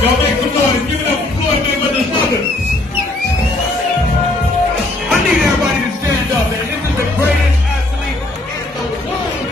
Y'all make some noise. Give it up for Floyd Mayweather's mother. I need everybody to stand up, man. This is the greatest athlete in the world.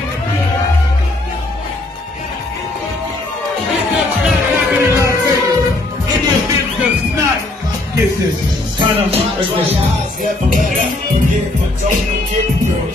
It does not happen in Las Vegas. Any event does not get this kind of recognition.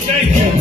Thank you.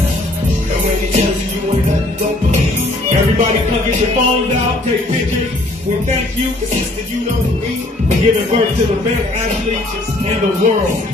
Everybody get your phones out, take pictures. We thank you sister you know me, for giving birth to the best athletes in the world.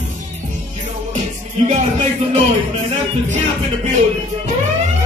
You gotta make some noise, man. That's the champ in the building.